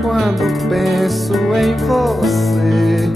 Quando penso em você,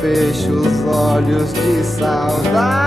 fecho os olhos de saudade.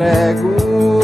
entrego.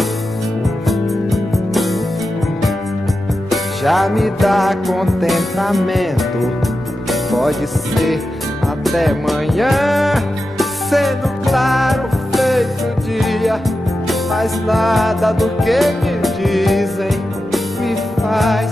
Já me dá contentamento, pode ser até manhã, sendo claro, feito dia. Mas nada do que me dizem me faz.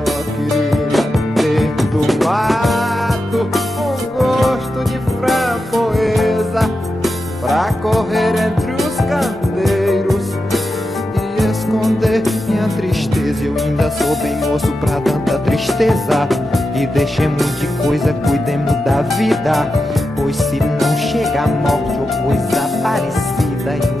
sou bem moço pra tanta tristeza. E deixemos de coisa, cuidemos da vida. Pois se não chega a morte ou coisa parecida,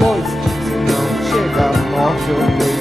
depois. Se não chega a morte, eu vejo.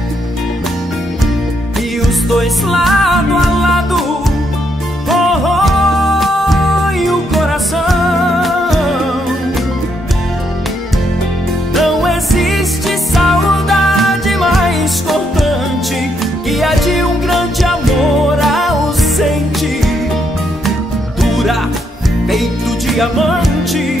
gente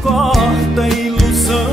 corta a ilusão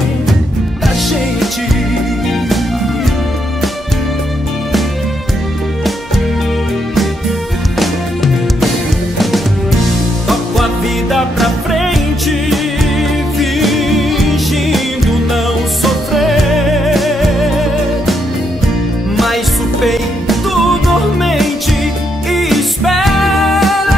da gente.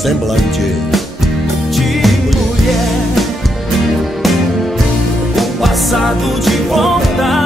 Semblante de mulher. O passado de voltar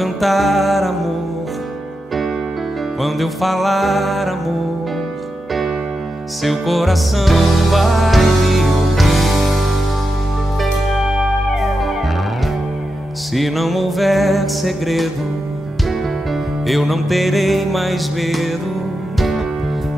cantar amor, quando eu falar amor, seu coração vai me ouvir. Se não houver segredo, eu não terei mais medo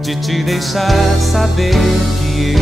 de te deixar saber que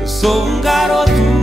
eu, sou um garoto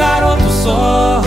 garoto só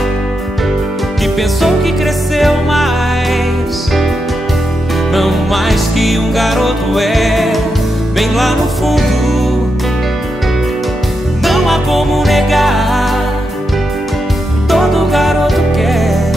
que pensou que cresceu mais. Não mais que um garoto é, bem lá no fundo. Não há como negar. Todo garoto quer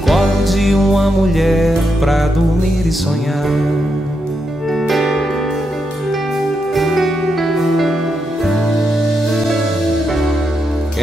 colo de uma mulher pra dormir e sonhar.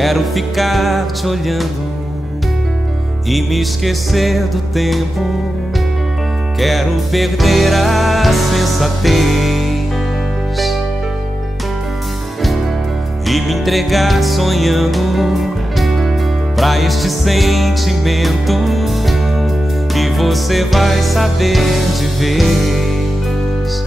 Quero ficar te olhando e me esquecer do tempo. Quero perder a sensatez e me entregar sonhando pra este sentimento. E você vai saber de vez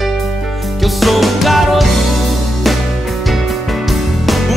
que eu sou um garoto,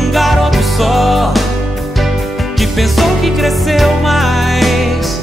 um garoto só pensou que cresceu mais.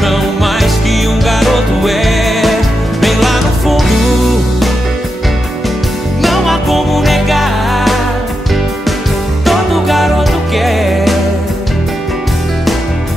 Não mais que um garoto é, bem lá no fundo. Não há como negar. Todo garoto quer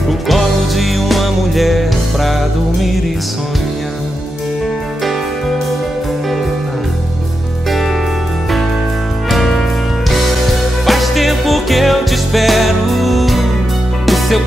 o colo de uma mulher pra dormir e sonhar.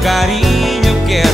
Carinho eu quero.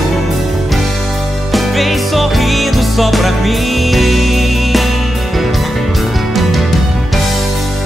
Vem sorrindo só pra mim.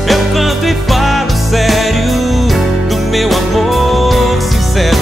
Eu canto e falo sério do meu amor sincero.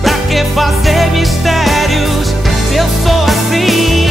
Pra que fazer mistérios se eu sou assim?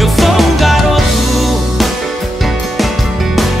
Eu sou um garoto,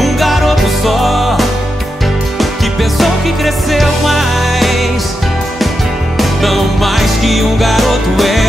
um garoto só que pensou que cresceu mais que um garoto é.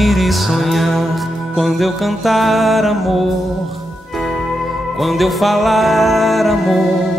Dormir e sonhar. Quando eu cantar amor, quando eu falar amor.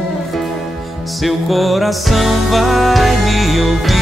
Seu coração vai me ouvir.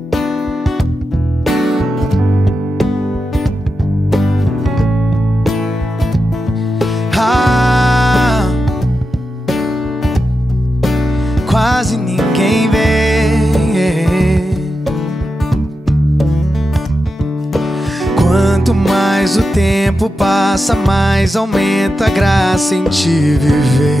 Aumenta a graça em te viver.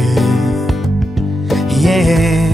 Yeah.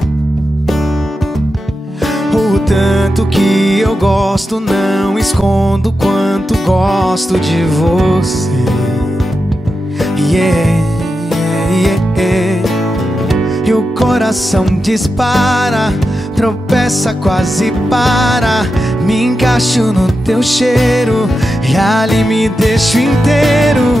Dispara, tropeça, quase para. Me encaixo no teu cheiro e ali me deixo inteiro.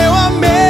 Eu amei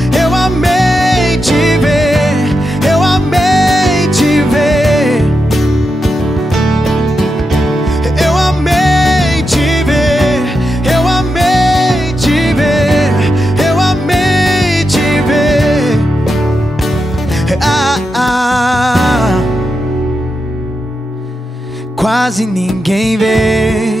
Quase ninguém vê.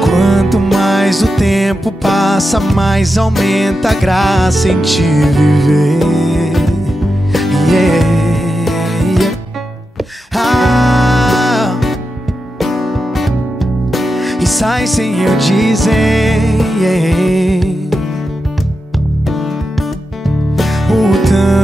Quanto mais o tempo passa, mais aumenta a graça em te viver. Yeah, yeah. Ah, e sai sem eu dizer. O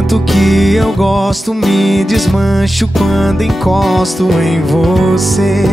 tanto que eu gosto, me desmancho quando encosto em você.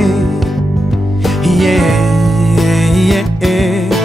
Yeah, yeah, yeah.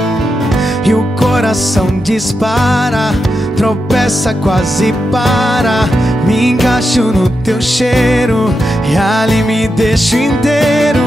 E o coração dispara, tropeça, quase para. Me encaixo no teu cheiro e ali me deixo inteiro.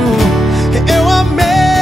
Eu amei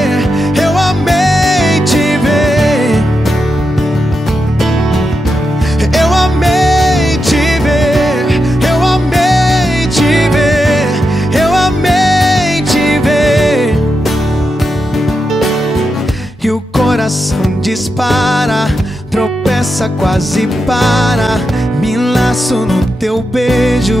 dispara, tropeça, quase para. Me laço no teu beijo,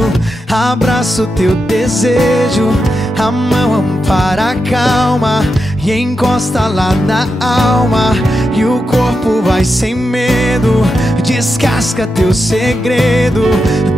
abraço teu desejo. A mão ampara a calma e encosta lá na alma. E o corpo vai sem medo, descasca teu segredo.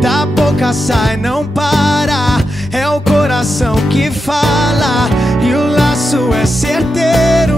Da boca sai, não para. É o coração que fala e o laço é certeiro.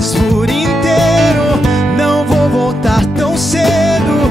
Metades por inteiro. Não vou voltar tão cedo,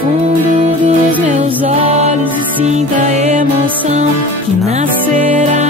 fundo dos meus olhos e sinta a emoção que nascerá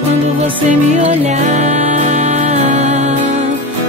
quando você me olhar.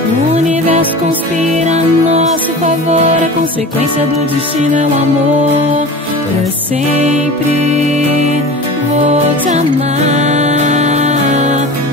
O universo conspira a nosso favor, a consequência do destino é o amor. Eu sempre vou te amar,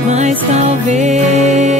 mas talvez.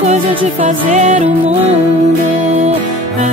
coisa de fazer o mundo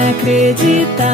acreditar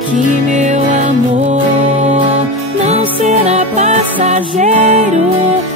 que meu amor não será passageiro.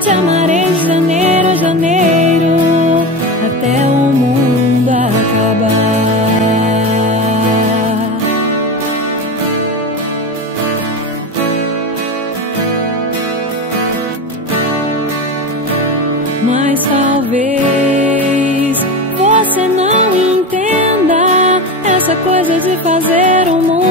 Te amarei de janeiro a janeiro até o mundo acabar.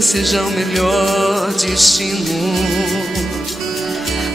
Seja o melhor destino.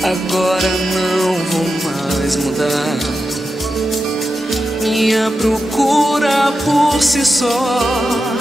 Agora não vou mais mudar. Minha procura por si só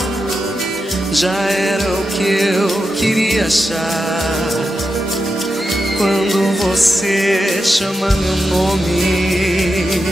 já era o que eu queria achar. Quando você chama meu nome,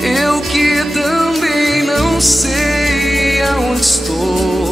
eu que também não sei aonde estou.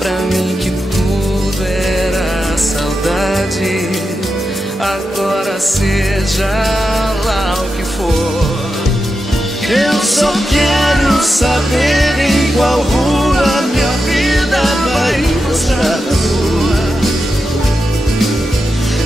Pra mim que tudo era saudade, agora seja lá o que for. Eu só quero saber em qual rua minha vida vai encostar na sua.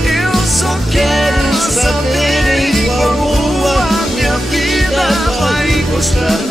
Eu só quero saber em qual rua minha vida vai encostar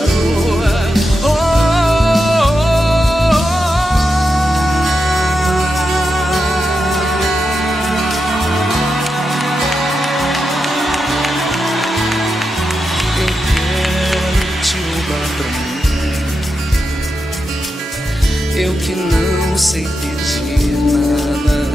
que não sei pedir nada.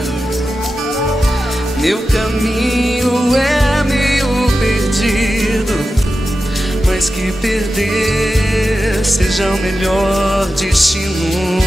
Meu caminho é meio perdido. Mas que perder seja o melhor destino.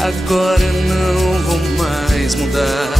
Agora não vou mais mudar.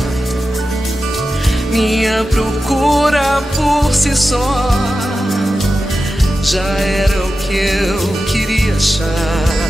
Minha procura por si só já era o que eu queria achar.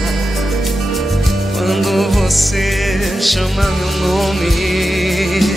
Quando você chama meu nome,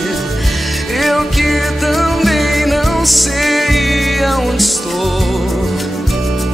eu que também não sei aonde estou.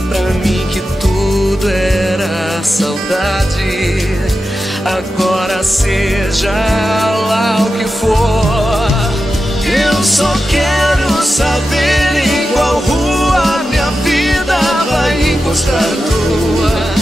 Pra mim que tudo era saudade, agora seja lá o que for. Eu só quero saber em qual rua minha vida vai encostar tua.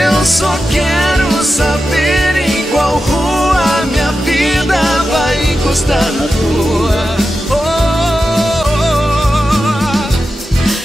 Eu só quero saber em qual rua minha vida vai encostar na tua. Oh,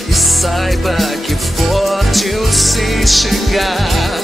e saiba que forte eu sei chegar,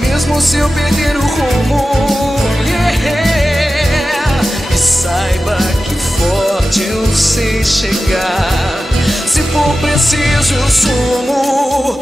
mesmo se eu perder o rumo. Yeah. E saiba que forte eu sei chegar, se for preciso eu sumo.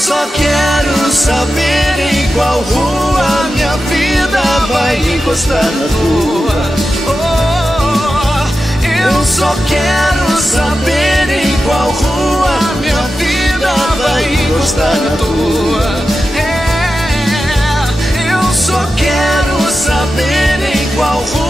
Só quero saber em qual rua minha vida vai encostar na tua. Oh, Eu só quero saber em qual rua minha vida vai encostar na tua. É, eu só Quero saber em qual rua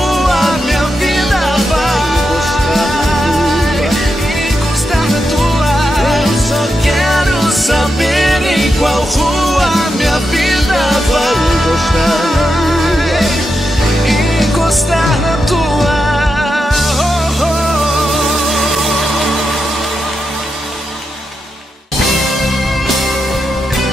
rua minha vida vai encostar.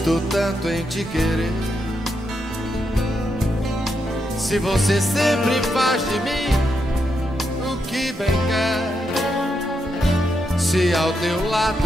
Insisto tanto em te querer. Se você sempre faz de mim O que bem quer. Se ao teu lado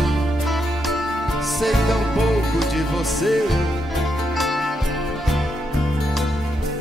Sei tão pouco de você.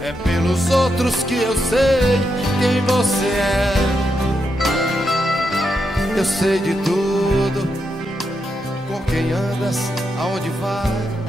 É pelos outros que eu sei Quem você é. Eu sei de tudo, com quem andas, aonde vai.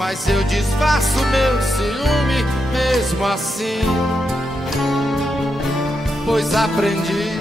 Mas eu disfarço meu ciúme mesmo assim. Pois aprendi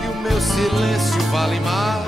que o meu silêncio vale mais.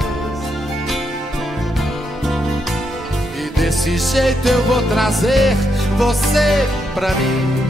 E desse jeito eu vou trazer você pra mim.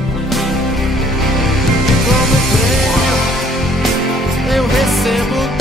Como prêmio, eu recebo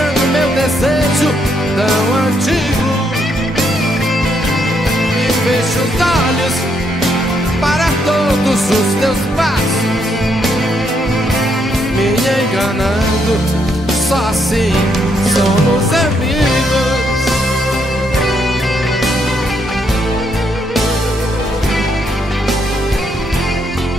tornando meu desejo tão antigo. E fecho os olhos para todos os teus passos, me enganando, só assim somos amigos.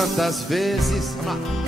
Quantas vezes. Vamos lá.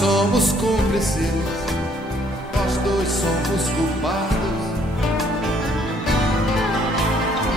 Somos cúmplices, nós dois somos culpados.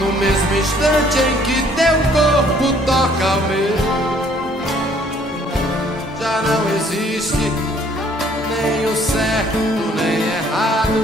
No mesmo instante em que teu corpo toca o meu, já não existe nem o certo nem errado.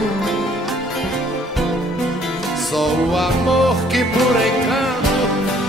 Só o amor que por encanto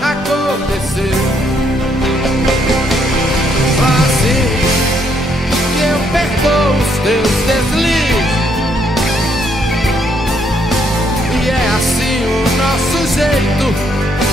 aconteceu. Perdoo os teus deslizes. E é assim o nosso jeito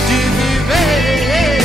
de viver.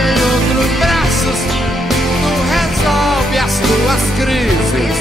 Em outros braços, tu resolve as tuas crises.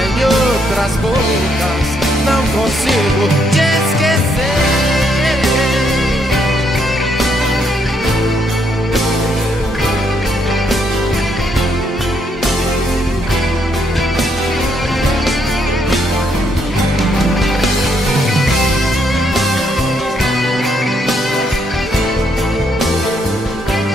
Em outras bocas, não consigo te esquecer.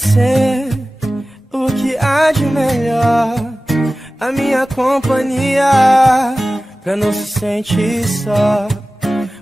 Você o que há de melhor, a minha companhia, pra não se sentir só.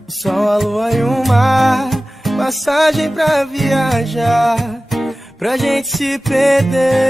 O sol, a lua e o mar, passagem pra viajar, pra gente se perder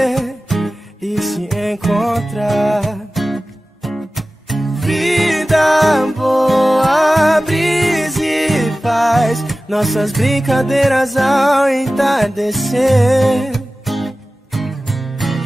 Nossas brincadeiras ao entardecer.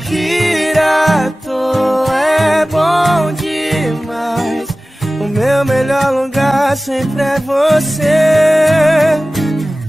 Girato é bom demais. O meu melhor lugar sempre é você.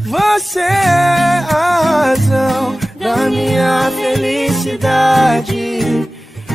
Você é a razão da minha felicidade.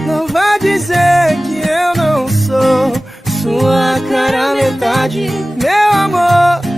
Não vá dizer que eu não sou sua cara metade. Meu amor,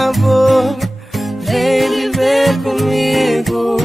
favor, vem viver comigo.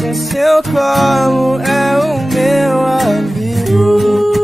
No seu colo é o meu amigo.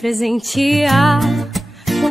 presentear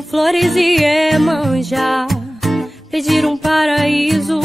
flores e emanjar, pedir um paraíso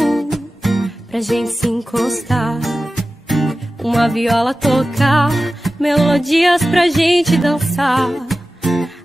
pra gente se encostar, uma viola tocar, melodias pra gente dançar,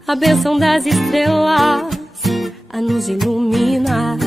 a benção das estrelas a nos iluminar.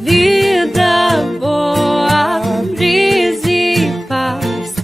Vida boa, brisa e paz,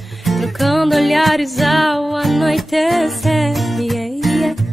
trocando olhares ao anoitecer. Yeah, yeah.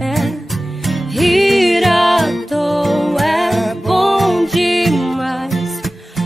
Rir toa é bom demais.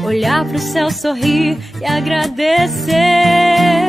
Olhar pro céu, sorrir e agradecer.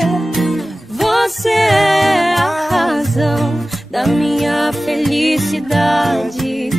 Você é a razão da minha felicidade.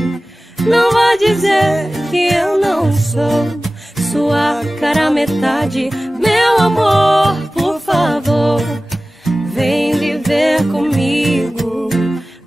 Não vá dizer que eu não sou sua cara metade. Meu amor, por favor, vem viver comigo.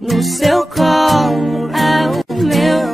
No seu colo é o meu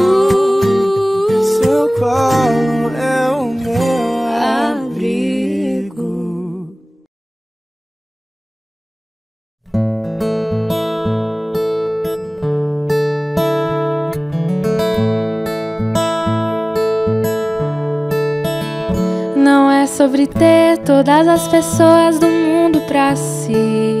é sobre ter todas as pessoas do mundo pra si.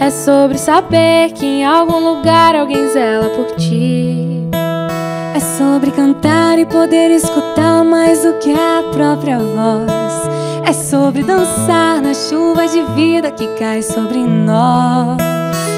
É sobre saber que em algum lugar alguém zela por ti. É sobre cantar e poder escutar mais do que a própria voz. É sobre dançar na chuva de vida que cai sobre nós.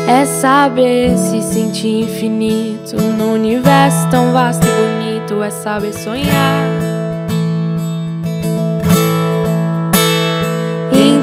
É saber se sentir infinito num universo tão vasto e bonito. É saber sonhar.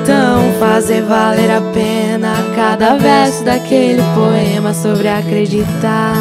Então fazer valer a pena cada verso daquele poema sobre acreditar.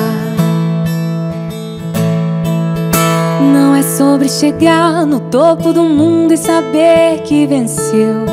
Não é sobre chegar no topo do mundo e saber que venceu.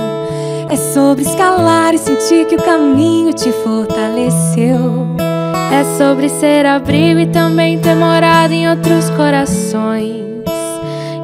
É sobre escalar e sentir que o caminho te fortaleceu. É sobre ser abrigo e também ter morado em outros corações.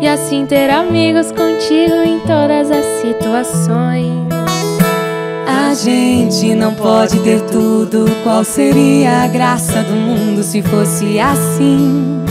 E assim ter amigos contigo em todas as situações. A gente não pode ter tudo. Qual seria a graça do mundo se fosse assim?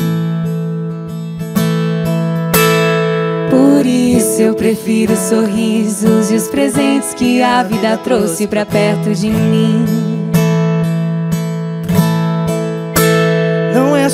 Por isso eu prefiro os sorrisos e os presentes que a vida trouxe pra perto de mim.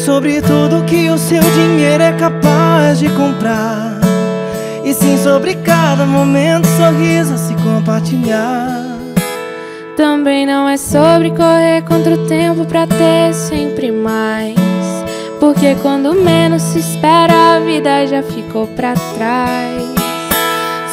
Sobre tudo que o seu dinheiro é capaz de comprar. E sim sobre cada momento, sorriso a se compartilhar. Também não é sobre correr contra o tempo pra ter sempre mais. Porque quando menos se espera, a vida já ficou pra trás.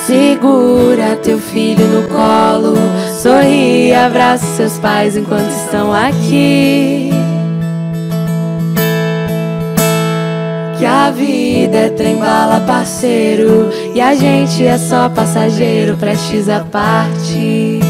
Segura teu filho no colo, sorri abraça seus pais enquanto estão aqui. Que a vida é trem-bala, parceiro, e a gente é só passageiro, prestes a partir.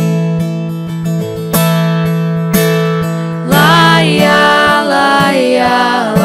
Laia, laia, laia,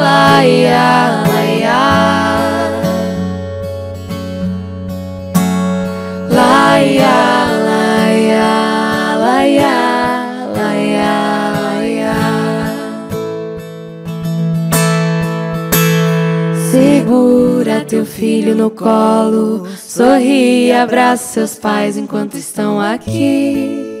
teu filho no colo, sorri e abraça seus pais enquanto estão aqui.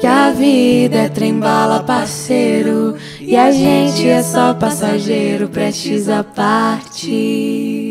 Que a vida é trem-bala, parceiro, e a gente é só passageiro, prestes a partir.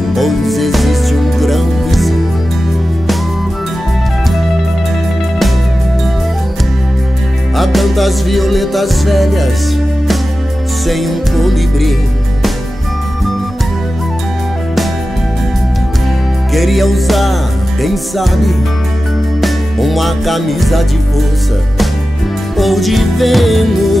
De Vênus.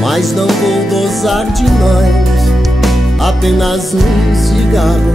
Mas não vou gozar de nós, apenas um cigarro.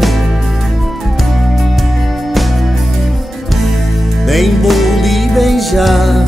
Nem vou lhe beijar,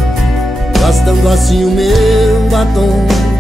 gastando assim o meu batom.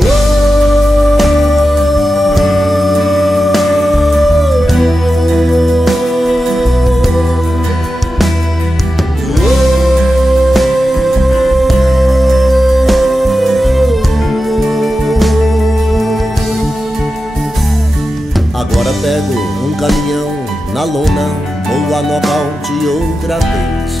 Na lona Vou a nocaute outra vez.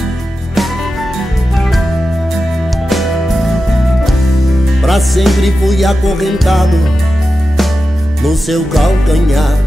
Pra sempre fui acorrentado No seu calcanhar.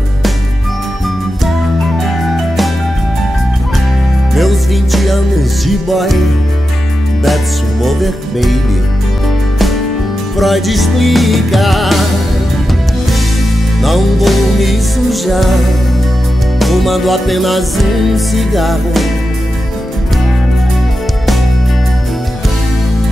Meus 20 anos de boy That's over baby. Freud explica não vou me sujar, fumando apenas um cigarro.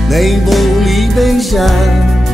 Nem vou lhe beijar,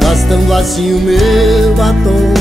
gastando assim o meu batom.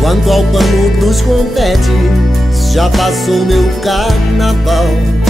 Quanto ao pano dos confetes, já passou meu carnaval.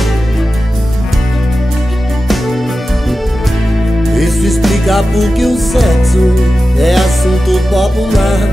Isso explica porque o sexo é assunto popular.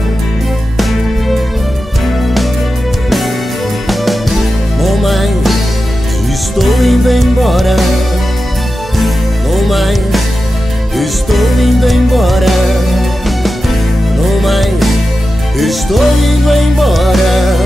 Mamãe, estou indo embora. Mamãe, estou indo embora. Mamãe, estou indo embora.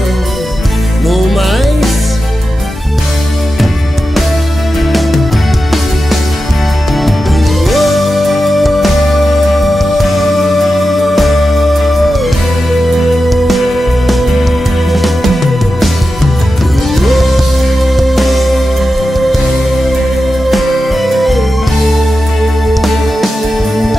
No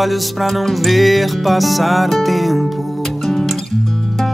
olhos pra não ver passar o tempo.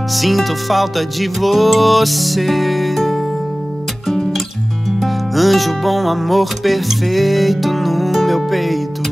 Sinto falta de você. Anjo bom, amor perfeito no meu peito.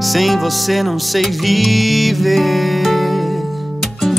Sem você não sei viver.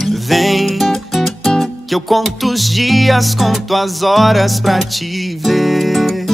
Vem, que eu conto os dias, conto as horas pra te ver.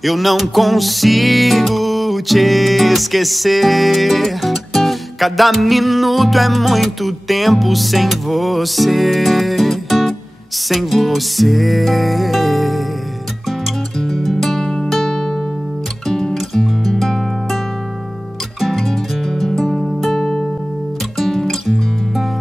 Eu não consigo te esquecer. Cada minuto é muito tempo sem você, sem você.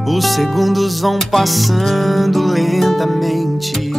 Os segundos vão passando lentamente.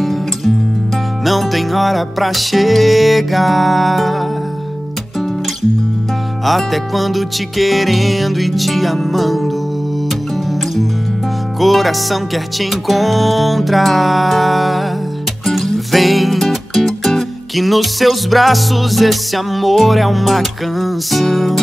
Não tem hora pra chegar. Até quando te querendo e te amando, coração quer te encontrar. Vem, que nos seus braços esse amor é uma canção.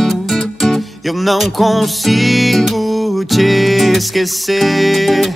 Eu não consigo te esquecer.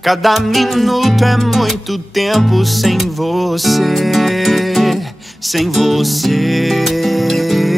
Cada minuto é muito tempo sem você, sem você.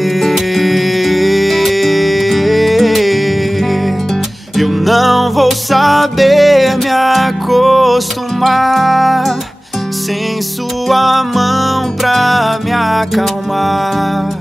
Não vou saber me acostumar sem sua mão pra me acalmar,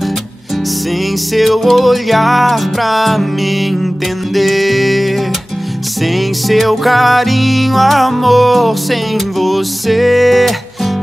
sem seu olhar pra me entender. Sem seu carinho, amor, sem você,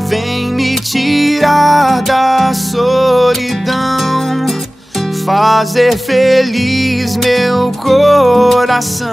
vem me tirar da solidão, fazer feliz meu coração.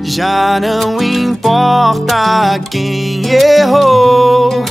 Já não importa quem errou,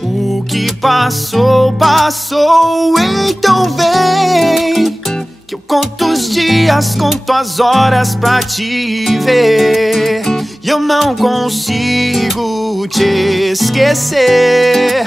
o que passou, passou, então vem. Que eu conto os dias, conto as horas pra te ver. E eu não consigo te esquecer.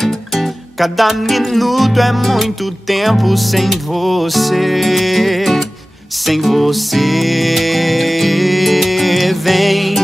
Cada minuto é muito tempo sem você. Sem você, vem.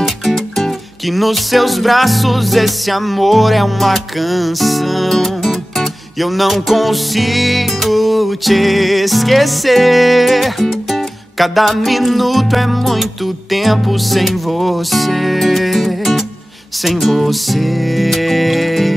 Que nos seus braços esse amor é uma canção. E eu não consigo te esquecer. Cada minuto é muito tempo sem você, sem você.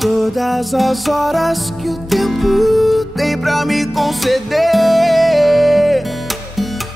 Todas as horas que o tempo tem pra me conceder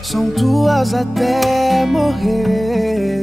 São tuas até morrer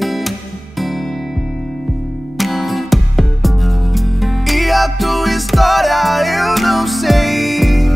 E a tua história eu não sei.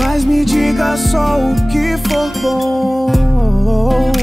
Mas me diga só o que for bom.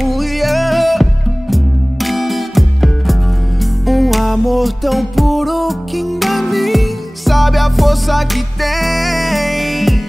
Amor tão puro que ainda nem sabe a força que tem.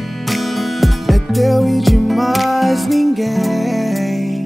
É teu e de mais ninguém.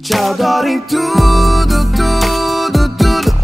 Te adoro em tudo, tudo, tudo.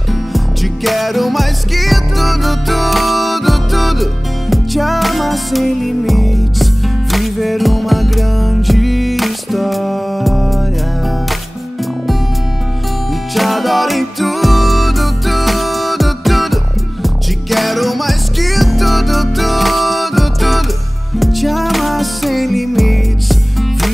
Te quero mais que tudo, tudo, tudo. Te amar sem limites.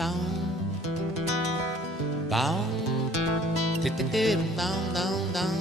Down. Down, down, down, down.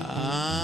Ah,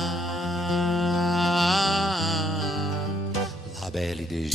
La Belle Jours.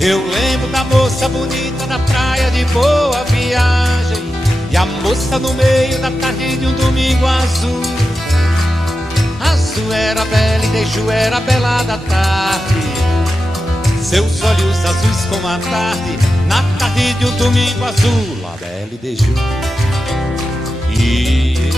Eu lembro da moça bonita da praia de boa viagem E a moça no meio da tarde de um domingo azul Azul era bela e Deju era bela da tarde. Seus olhos azuis como a tarde Na tarde de um domingo azul. La bela e Deju E...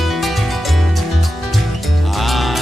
Ah,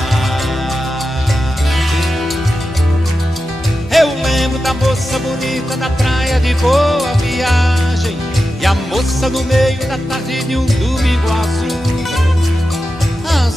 Eu lembro da moça bonita da praia de boa viagem E a moça no meio da tarde de um domingo azul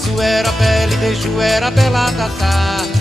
Azul era bela e era bela da tarde.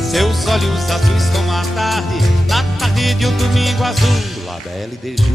Seus olhos azuis como a tarde Na tarde de um domingo azul. La bela e Deju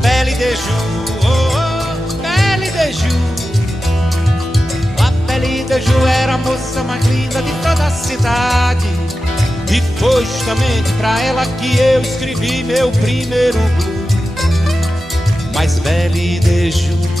Bela e Deju, oh, oh, Bela e Deju La Bela e era a moça mais linda de toda a cidade. E foi justamente pra ela que eu escrevi meu primeiro blues. Mas Bela e Deju no azul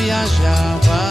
viajava.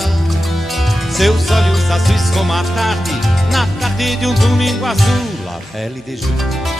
Seus olhos azuis como a tarde Na tarde de um domingo azul La Bela e Deju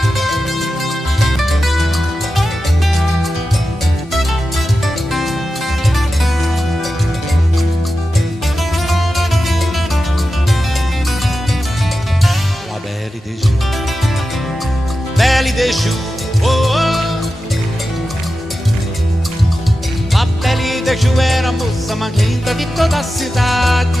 Jours era a moça mais linda de toda a cidade.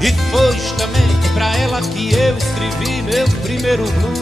E foi justamente pra ela que eu escrevi meu primeiro blues.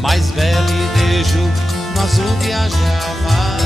Mas Belle des Jours no azul viajava.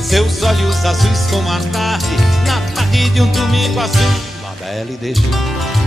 Seus olhos azuis como a tarde, na tarde de um domingo azul. La Belle des Jours.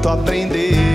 Tanto aprender.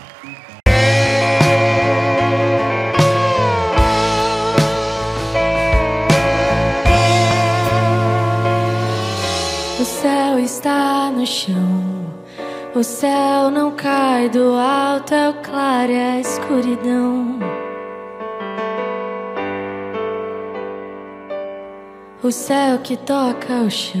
O céu que toca o chão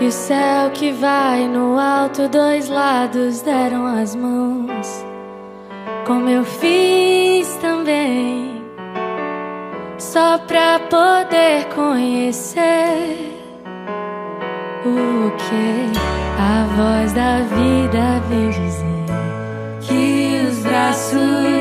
e o céu que vai no alto, dois lados deram as mãos, como eu fiz também, só pra poder conhecer o que a voz da vida veio dizer que os braços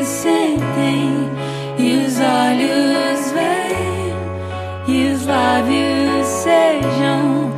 lábios sejam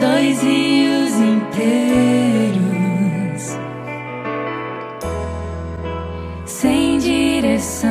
dois rios inteiros sem direção.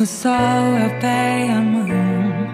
O sol é o pé e a mão,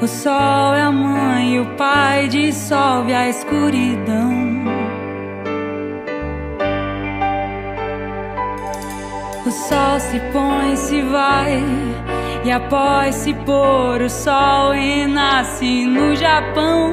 o sol é a mãe e o pai dissolve a escuridão. sol se põe, se vai. E após se pôr o sol e nasce no Japão.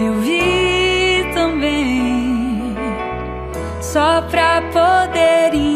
Eu vi também, só pra poder ir.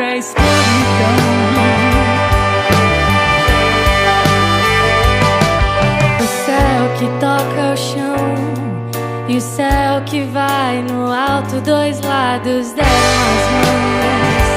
a escuridão. O céu que toca o chão e o céu que vai no alto, dois lados delas mãos.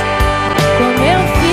Como eu fiz.